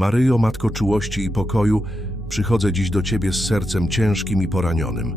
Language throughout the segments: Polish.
Maryjo, Matko czułości i pokoju, przychodzę dziś do Ciebie z sercem ciężkim i poranionym.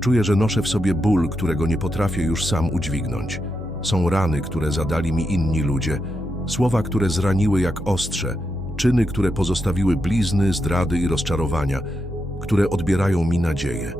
Czuję, że noszę w sobie ból, którego nie potrafię już sam udźwignąć. Są rany, które zadali mi inni ludzie, słowa, które zraniły jak ostrze, czyny, które pozostawiły blizny, zdrady i rozczarowania, które odbierają mi nadzieję.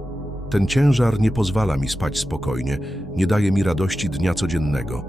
Ten ciężar nie pozwala mi spać spokojnie, nie daje mi radości dnia codziennego.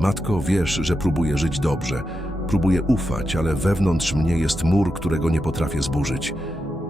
Matko, wiesz, że próbuję żyć dobrze, próbuję ufać, ale wewnątrz mnie jest mur, którego nie potrafię zburzyć.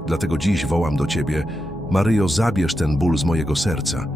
Dlatego dziś wołam do Ciebie, Maryjo, zabierz ten ból z mojego serca.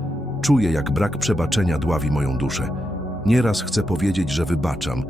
Czuję, jak brak przebaczenia dławi moją duszę. Nieraz chcę powiedzieć, że wybaczam,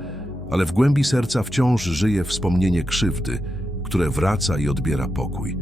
ale w głębi serca wciąż żyje wspomnienie krzywdy, które wraca i odbiera pokój.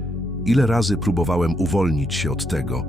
Ile razy próbowałem uwolnić się od tego,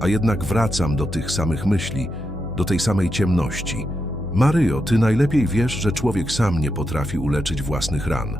a jednak wracam do tych samych myśli, do tej samej ciemności. Maryjo, Ty najlepiej wiesz, że człowiek sam nie potrafi uleczyć własnych ran.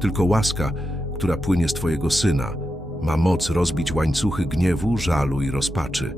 Tylko łaska, która płynie z Twojego Syna, ma moc rozbić łańcuchy gniewu, żalu i rozpaczy.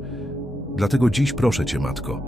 Dlatego dziś proszę Cię, Matko,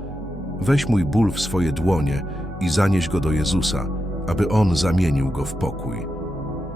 weź mój ból w swoje dłonie i zanieś go do Jezusa, aby On zamienił go w pokój.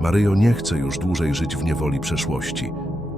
Maryjo, nie chcę już dłużej żyć w niewoli przeszłości.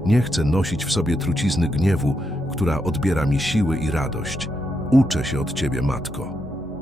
Nie chcę nosić w sobie trucizny gniewu, która odbiera mi siły i radość. Uczę się od Ciebie, Matko.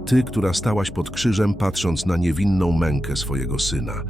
Ty, która stałaś pod krzyżem, patrząc na niewinną mękę swojego syna.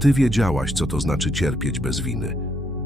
Ty wiedziałaś, co to znaczy cierpieć bez winy.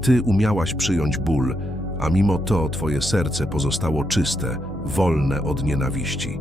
Ty umiałaś przyjąć ból, a mimo to Twoje serce pozostało czyste, wolne od nienawiści.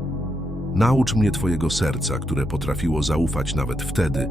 Naucz mnie Twojego serca, które potrafiło zaufać nawet wtedy,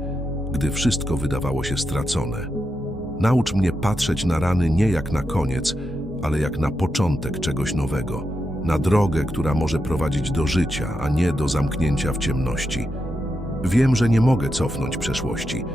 gdy wszystko wydawało się stracone. Naucz mnie patrzeć na rany nie jak na koniec, ale jak na początek czegoś nowego, na drogę, która może prowadzić do życia, a nie do zamknięcia w ciemności. Wiem, że nie mogę cofnąć przeszłości.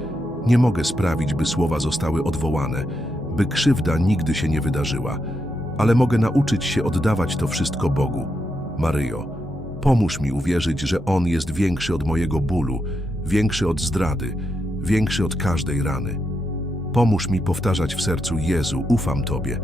Nie mogę sprawić, by słowa zostały odwołane, by krzywda nigdy się nie wydarzyła, ale mogę nauczyć się oddawać to wszystko Bogu. Maryjo, pomóż mi uwierzyć, że On jest większy od mojego bólu, większy od zdrady, większy od każdej rany. Pomóż mi powtarzać w sercu Jezu, ufam Tobie,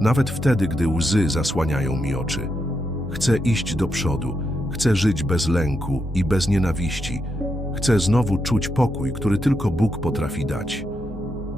nawet wtedy, gdy łzy zasłaniają mi oczy. Chcę iść do przodu, chcę żyć bez lęku i bez nienawiści. Chcę znowu czuć pokój, który tylko Bóg potrafi dać.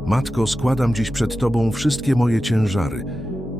Matko, składam dziś przed Tobą wszystkie moje ciężary.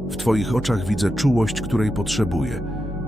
W Twoich oczach widzę czułość, której potrzebuję.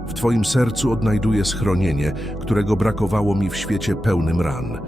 W Twoim sercu odnajduję schronienie, którego brakowało mi w świecie pełnym ran.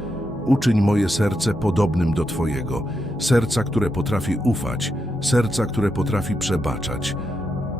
Uczyń moje serce podobnym do Twojego, serca, które potrafi ufać, serca, które potrafi przebaczać,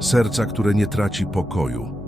serca, które nie traci pokoju.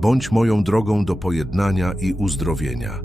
Bądź moją drogą do pojednania i uzdrowienia.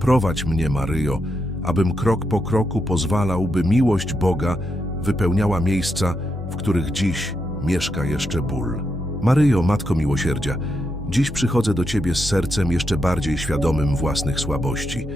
Prowadź mnie, Maryjo, abym krok po kroku pozwalał, by miłość Boga wypełniała miejsca, w których dziś mieszka jeszcze ból. Maryjo, Matko Miłosierdzia, dziś przychodzę do Ciebie z sercem jeszcze bardziej świadomym własnych słabości.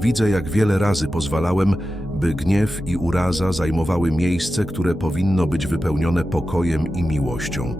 Widzę, jak wiele razy pozwalałem, by gniew i uraza zajmowały miejsce, które powinno być wypełnione pokojem i miłością.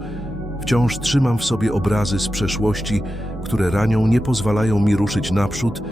Wciąż trzymam w sobie obrazy z przeszłości, które ranią, nie pozwalają mi ruszyć naprzód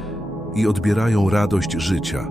i odbierają radość życia.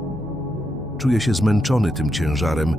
Czuję się zmęczony tym ciężarem,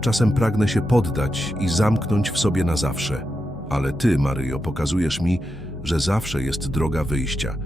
czasem pragnę się poddać i zamknąć w sobie na zawsze. Ale Ty, Maryjo, pokazujesz mi, że zawsze jest droga wyjścia,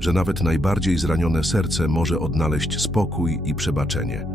że nawet najbardziej zranione serce może odnaleźć spokój i przebaczenie.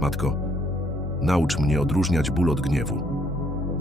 Matko, naucz mnie odróżniać ból od gniewu.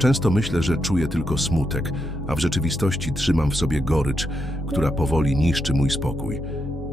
Często myślę, że czuję tylko smutek, a w rzeczywistości trzymam w sobie gorycz, która powoli niszczy mój spokój.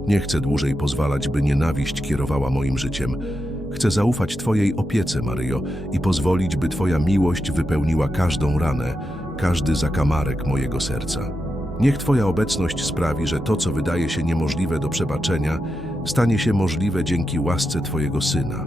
Nie chcę dłużej pozwalać, by nienawiść kierowała moim życiem. Chcę zaufać Twojej opiece, Maryjo, i pozwolić, by Twoja miłość wypełniła każdą ranę, każdy zakamarek mojego serca. Niech Twoja obecność sprawi, że to, co wydaje się niemożliwe do przebaczenia, stanie się możliwe dzięki łasce Twojego Syna.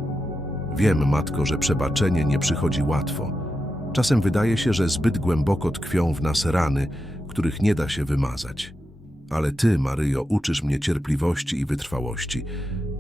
Wiem, Matko, że przebaczenie nie przychodzi łatwo. Czasem wydaje się, że zbyt głęboko tkwią w nas rany, których nie da się wymazać. Ale Ty, Maryjo, uczysz mnie cierpliwości i wytrwałości.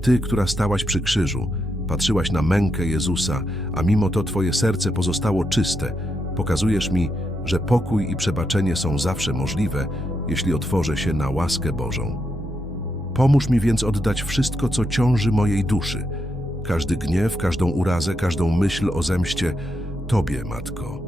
Ty, która stałaś przy krzyżu, patrzyłaś na mękę Jezusa, a mimo to Twoje serce pozostało czyste. Pokazujesz mi, że pokój i przebaczenie są zawsze możliwe, jeśli otworzę się na łaskę Bożą. Pomóż mi więc oddać wszystko, co ciąży mojej duszy. Każdy gniew, każdą urazę, każdą myśl o zemście Tobie, Matko.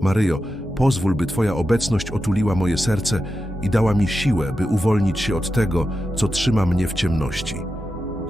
Maryjo, pozwól, by Twoja obecność otuliła moje serce i dała mi siłę, by uwolnić się od tego, co trzyma mnie w ciemności.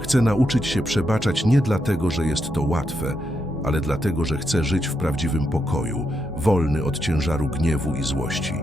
Chcę nauczyć się przebaczać nie dlatego, że jest to łatwe, ale dlatego, że chcę żyć w prawdziwym pokoju, wolny od ciężaru gniewu i złości.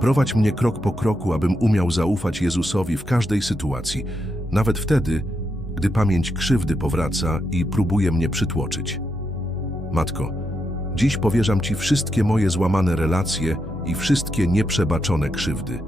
Prowadź mnie krok po kroku, abym umiał zaufać Jezusowi w każdej sytuacji, nawet wtedy, gdy pamięć krzywdy powraca i próbuje mnie przytłoczyć. Matko, dziś powierzam Ci wszystkie moje złamane relacje i wszystkie nieprzebaczone krzywdy.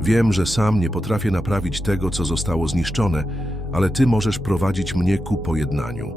Wiem, że sam nie potrafię naprawić tego, co zostało zniszczone, ale Ty możesz prowadzić mnie ku pojednaniu.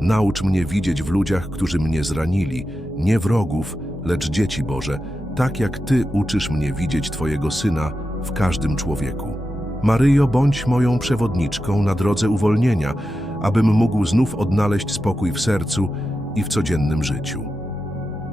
Naucz mnie widzieć w ludziach, którzy mnie zranili, nie wrogów, lecz dzieci Boże, tak jak Ty uczysz mnie widzieć Twojego Syna w każdym człowieku. Maryjo, bądź moją przewodniczką na drodze uwolnienia, abym mógł znów odnaleźć spokój w sercu i w codziennym życiu.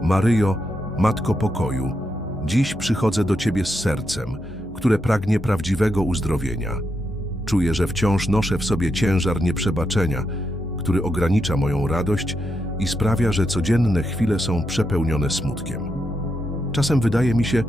Maryjo, Matko pokoju, dziś przychodzę do Ciebie z sercem, które pragnie prawdziwego uzdrowienia. Czuję, że wciąż noszę w sobie ciężar nieprzebaczenia, który ogranicza moją radość i sprawia, że codzienne chwile są przepełnione smutkiem. Czasem wydaje mi się,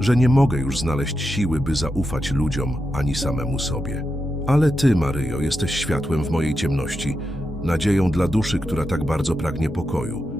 że nie mogę już znaleźć siły, by zaufać ludziom ani samemu sobie. Ale Ty, Maryjo, jesteś światłem w mojej ciemności, nadzieją dla duszy, która tak bardzo pragnie pokoju.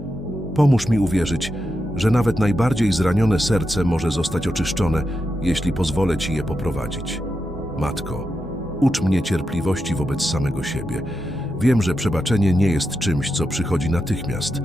Pomóż mi uwierzyć, że nawet najbardziej zranione serce może zostać oczyszczone, jeśli pozwolę Ci je poprowadzić. Matko, ucz mnie cierpliwości wobec samego siebie. Wiem, że przebaczenie nie jest czymś, co przychodzi natychmiast.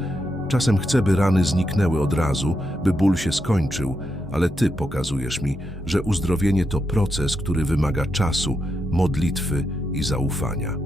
Czasem chcę, by rany zniknęły od razu, by ból się skończył, ale Ty pokazujesz mi, że uzdrowienie to proces, który wymaga czasu, modlitwy i zaufania.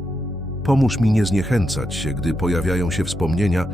Pomóż mi nie zniechęcać się, gdy pojawiają się wspomnienia,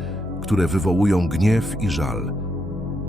które wywołują gniew i żal.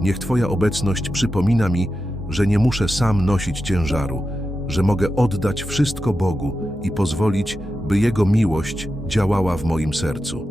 Niech Twoja obecność przypomina mi, że nie muszę sam nosić ciężaru, że mogę oddać wszystko Bogu i pozwolić, by Jego miłość działała w moim sercu.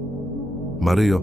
Maryjo,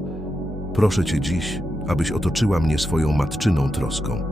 proszę Cię dziś, abyś otoczyła mnie swoją matczyną troską.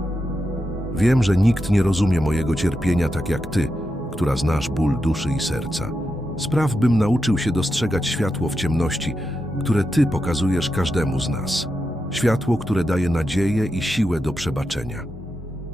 Wiem, że nikt nie rozumie mojego cierpienia tak jak Ty, która znasz ból duszy i serca. Spraw, bym nauczył się dostrzegać światło w ciemności, które Ty pokazujesz każdemu z nas. Światło, które daje nadzieję i siłę do przebaczenia.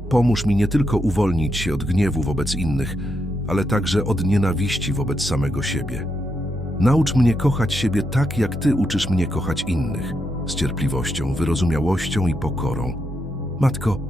Pomóż mi nie tylko uwolnić się od gniewu wobec innych, ale także od nienawiści wobec samego siebie. Naucz mnie kochać siebie tak, jak Ty uczysz mnie kochać innych, z cierpliwością, wyrozumiałością i pokorą. Matko,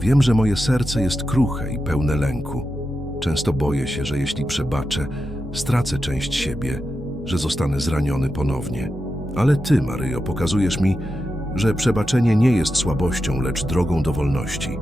wiem, że moje serce jest kruche i pełne lęku. Często boję się, że jeśli przebaczę, stracę część siebie, że zostanę zraniony ponownie. Ale Ty, Maryjo, pokazujesz mi, że przebaczenie nie jest słabością, lecz drogą do wolności.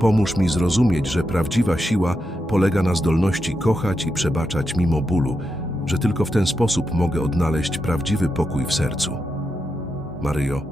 Pomóż mi zrozumieć, że prawdziwa siła polega na zdolności kochać i przebaczać mimo bólu, że tylko w ten sposób mogę odnaleźć prawdziwy pokój w sercu. Maryjo,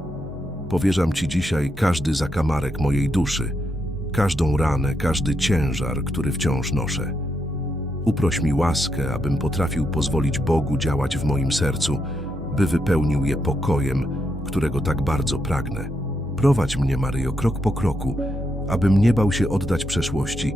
powierzam Ci dzisiaj każdy zakamarek mojej duszy, każdą ranę, każdy ciężar, który wciąż noszę. Uproś mi łaskę, abym potrafił pozwolić Bogu działać w moim sercu, by wypełnił je pokojem, którego tak bardzo pragnę. Prowadź mnie, Maryjo, krok po kroku, abym nie bał się oddać przeszłości,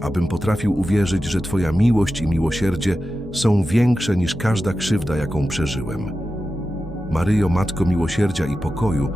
abym potrafił uwierzyć, że Twoja miłość i miłosierdzie są większe niż każda krzywda, jaką przeżyłem. Maryjo, Matko Miłosierdzia i Pokoju,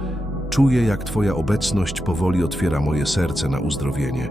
czuję, jak Twoja obecność powoli otwiera moje serce na uzdrowienie.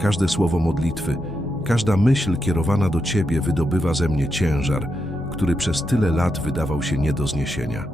Każde słowo modlitwy, każda myśl kierowana do Ciebie wydobywa ze mnie ciężar, który przez tyle lat wydawał się nie do zniesienia.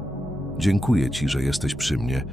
Dziękuję Ci, że jesteś przy mnie,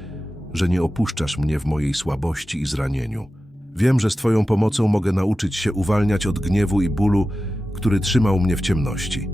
że nie opuszczasz mnie w mojej słabości i zranieniu. Wiem, że z Twoją pomocą mogę nauczyć się uwalniać od gniewu i bólu, który trzymał mnie w ciemności.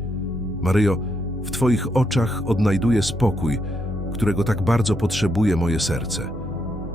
Maryjo, w Twoich oczach odnajduję spokój, którego tak bardzo potrzebuje moje serce.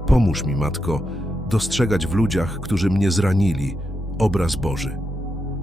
Pomóż mi, Matko, dostrzegać w ludziach, którzy mnie zranili, obraz Boży.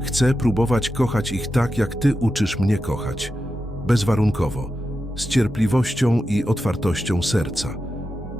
Chcę próbować kochać ich tak, jak Ty uczysz mnie kochać, bezwarunkowo, z cierpliwością i otwartością serca.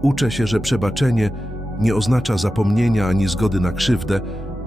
Uczę się, że przebaczenie nie oznacza zapomnienia ani zgody na krzywdę,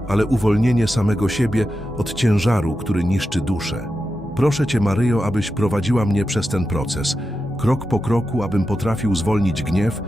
ale uwolnienie samego siebie od ciężaru, który niszczy duszę. Proszę Cię, Maryjo, abyś prowadziła mnie przez ten proces, krok po kroku, abym potrafił zwolnić gniew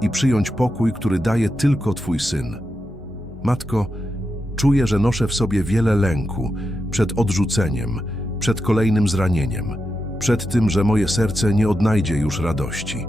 i przyjąć pokój, który daje tylko Twój Syn. Matko, czuję, że noszę w sobie wiele lęku przed odrzuceniem, przed kolejnym zranieniem, przed tym, że moje serce nie odnajdzie już radości.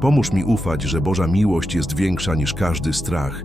Pomóż mi ufać, że Boża miłość jest większa niż każdy strach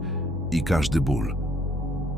i każdy ból.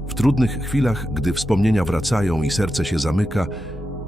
W trudnych chwilach, gdy wspomnienia wracają i serce się zamyka,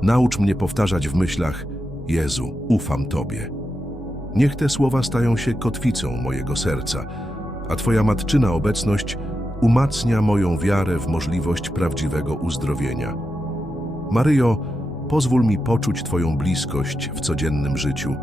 Naucz mnie powtarzać w myślach: Jezu, ufam Tobie. Niech te słowa stają się kotwicą mojego serca, a Twoja matczyna obecność umacnia moją wiarę w możliwość prawdziwego uzdrowienia. Maryjo, pozwól mi poczuć Twoją bliskość w codziennym życiu.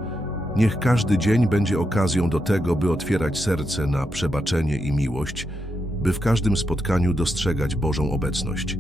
Niech każdy dzień będzie okazją do tego, by otwierać serce na przebaczenie i miłość, by w każdym spotkaniu dostrzegać Bożą obecność.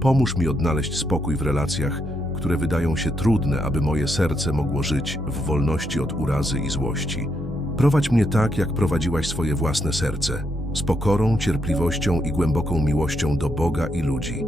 Pomóż mi odnaleźć spokój w relacjach, które wydają się trudne, aby moje serce mogło żyć w wolności od urazy i złości. Prowadź mnie tak, jak prowadziłaś swoje własne serce, z pokorą, cierpliwością i głęboką miłością do Boga i ludzi.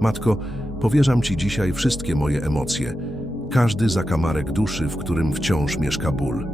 Matko, powierzam Ci dzisiaj wszystkie moje emocje, każdy zakamarek duszy, w którym wciąż mieszka ból.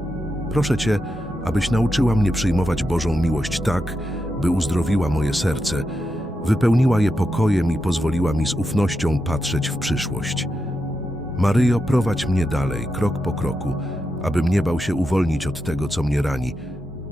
Proszę Cię, abyś nauczyła mnie przyjmować Bożą miłość tak, by uzdrowiła moje serce, wypełniła je pokojem i pozwoliła mi z ufnością patrzeć w przyszłość. Maryjo, prowadź mnie dalej, krok po kroku, abym nie bał się uwolnić od tego, co mnie rani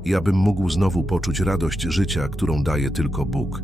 i abym mógł znowu poczuć radość życia, którą daje tylko Bóg.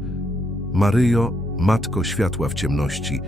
Maryjo, Matko światła w ciemności,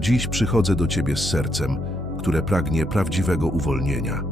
dziś przychodzę do Ciebie z sercem, które pragnie prawdziwego uwolnienia.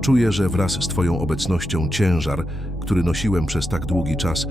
Czuję, że wraz z Twoją obecnością ciężar, który nosiłem przez tak długi czas,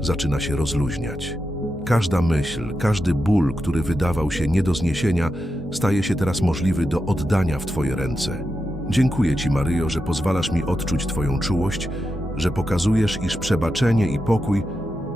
zaczyna się rozluźniać. Każda myśl, każdy ból, który wydawał się nie do zniesienia, staje się teraz możliwy do oddania w Twoje ręce. Dziękuję Ci, Maryjo, że pozwalasz mi odczuć Twoją czułość, że pokazujesz, iż przebaczenie i pokój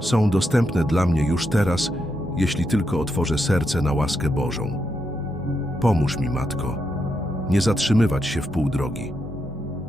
są dostępne dla mnie już teraz, jeśli tylko otworzę serce na łaskę Bożą. Pomóż mi, Matko, nie zatrzymywać się w pół drogi.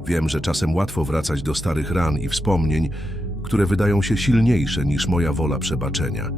Wiem, że czasem łatwo wracać do starych ran i wspomnień, które wydają się silniejsze niż moja wola przebaczenia.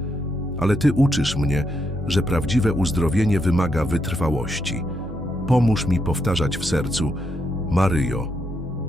Ale Ty uczysz mnie, że prawdziwe uzdrowienie wymaga wytrwałości. Pomóż mi powtarzać w sercu, Maryjo,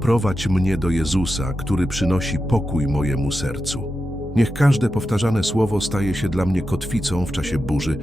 prowadź mnie do Jezusa, który przynosi pokój mojemu sercu. Niech każde powtarzane słowo staje się dla mnie kotwicą w czasie burzy,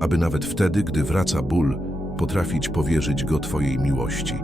aby nawet wtedy, gdy wraca ból, potrafić powierzyć go Twojej miłości.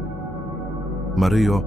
Maryjo,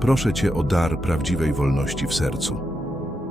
proszę Cię o dar prawdziwej wolności w sercu.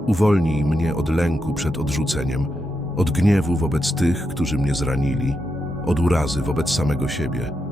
Uwolnij mnie od lęku przed odrzuceniem, od gniewu wobec tych, którzy mnie zranili, od urazy wobec samego siebie.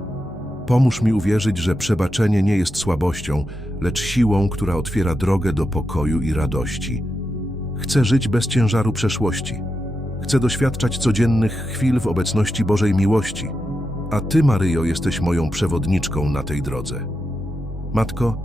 Pomóż mi uwierzyć, że przebaczenie nie jest słabością, lecz siłą, która otwiera drogę do pokoju i radości. Chcę żyć bez ciężaru przeszłości. Chcę doświadczać codziennych chwil w obecności Bożej miłości, a Ty, Maryjo, jesteś moją przewodniczką na tej drodze. Matko,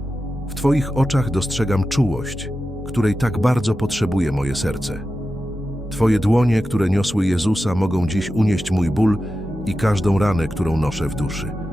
w Twoich oczach dostrzegam czułość, której tak bardzo potrzebuje moje serce. Twoje dłonie, które niosły Jezusa, mogą dziś unieść mój ból i każdą ranę, którą noszę w duszy.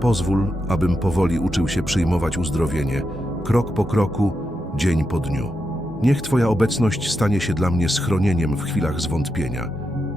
Pozwól, abym powoli uczył się przyjmować uzdrowienie, krok po kroku, dzień po dniu. Niech Twoja obecność stanie się dla mnie schronieniem w chwilach zwątpienia,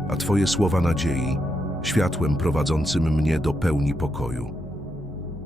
a Twoje słowa nadziei światłem prowadzącym mnie do pełni pokoju.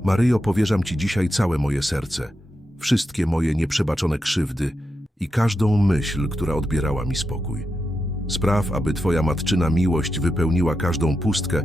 Maryjo, powierzam Ci dzisiaj całe moje serce, wszystkie moje nieprzebaczone krzywdy i każdą myśl, która odbierała mi spokój. Spraw, aby Twoja matczyna miłość wypełniła każdą pustkę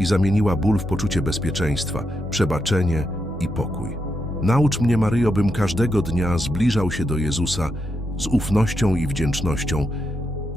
i zamieniła ból w poczucie bezpieczeństwa, przebaczenie i pokój. Naucz mnie, Maryjo, bym każdego dnia zbliżał się do Jezusa z ufnością i wdzięcznością,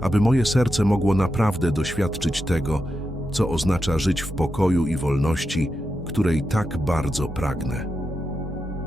aby moje serce mogło naprawdę doświadczyć tego, co oznacza żyć w pokoju i wolności, której tak bardzo pragnę.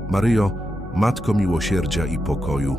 Maryjo, Matko miłosierdzia i pokoju,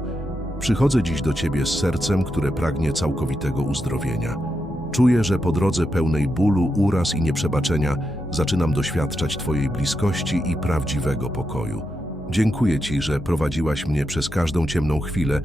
przychodzę dziś do Ciebie z sercem, które pragnie całkowitego uzdrowienia. Czuję, że po drodze pełnej bólu, uraz i nieprzebaczenia zaczynam doświadczać Twojej bliskości i prawdziwego pokoju. Dziękuję Ci, że prowadziłaś mnie przez każdą ciemną chwilę,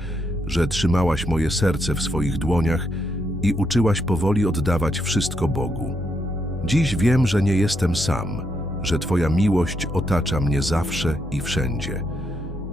że trzymałaś moje serce w swoich dłoniach i uczyłaś powoli oddawać wszystko Bogu. Dziś wiem, że nie jestem sam, że Twoja miłość otacza mnie zawsze i wszędzie.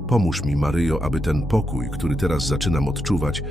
Pomóż mi, Maryjo, aby ten pokój, który teraz zaczynam odczuwać,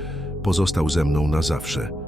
pozostał ze mną na zawsze.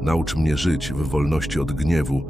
Naucz mnie żyć w wolności od gniewu,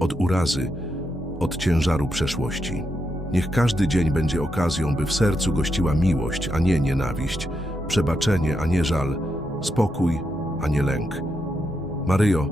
od urazy, od ciężaru przeszłości. Niech każdy dzień będzie okazją, by w sercu gościła miłość, a nie nienawiść, przebaczenie, a nie żal, spokój, a nie lęk. Maryjo,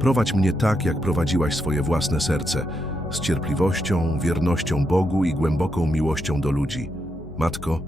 prowadź mnie tak, jak prowadziłaś swoje własne serce, z cierpliwością, wiernością Bogu i głęboką miłością do ludzi. Matko,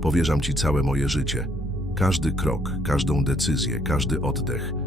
powierzam Ci całe moje życie. Każdy krok, każdą decyzję, każdy oddech.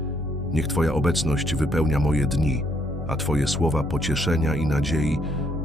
Niech Twoja obecność wypełnia moje dni, a Twoje słowa pocieszenia i nadziei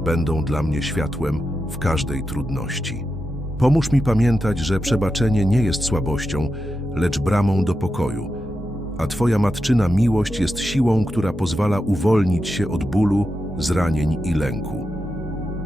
będą dla mnie światłem w każdej trudności. Pomóż mi pamiętać, że przebaczenie nie jest słabością, lecz bramą do pokoju, a Twoja matczyna miłość jest siłą, która pozwala uwolnić się od bólu, zranień i lęku.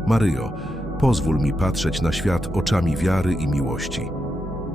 Maryjo, pozwól mi patrzeć na świat oczami wiary i miłości.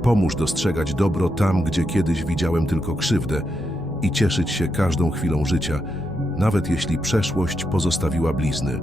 Pomóż dostrzegać dobro tam, gdzie kiedyś widziałem tylko krzywdę i cieszyć się każdą chwilą życia, nawet jeśli przeszłość pozostawiła blizny.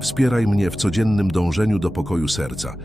Wspieraj mnie w codziennym dążeniu do pokoju serca,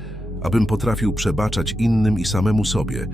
abym potrafił przebaczać innym i samemu sobie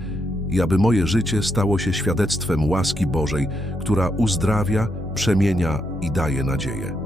i aby moje życie stało się świadectwem łaski Bożej, która uzdrawia, przemienia i daje nadzieję.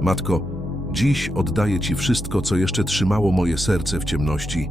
Matko, dziś oddaję Ci wszystko, co jeszcze trzymało moje serce w ciemności,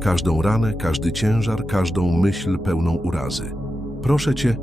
każdą ranę, każdy ciężar, każdą myśl pełną urazy. Proszę Cię,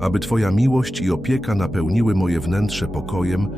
aby Twoja miłość i opieka napełniły moje wnętrze pokojem,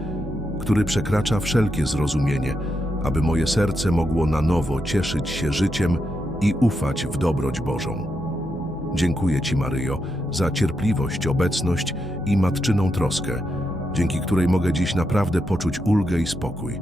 który przekracza wszelkie zrozumienie, aby moje serce mogło na nowo cieszyć się życiem i ufać w dobroć Bożą. Dziękuję Ci, Maryjo, za cierpliwość, obecność i matczyną troskę, dzięki której mogę dziś naprawdę poczuć ulgę i spokój.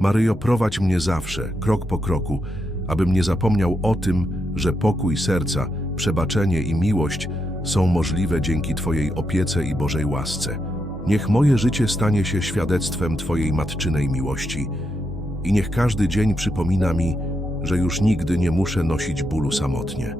Maryjo, prowadź mnie zawsze, krok po kroku, abym nie zapomniał o tym, że pokój serca, przebaczenie i miłość są możliwe dzięki Twojej opiece i Bożej łasce. Niech moje życie stanie się świadectwem Twojej matczynej miłości i niech każdy dzień przypomina mi, że już nigdy nie muszę nosić bólu samotnie.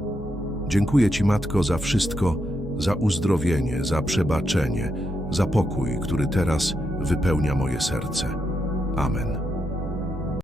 Dziękuję Ci, Matko, za wszystko, za uzdrowienie, za przebaczenie, za pokój, który teraz wypełnia moje serce. Amen.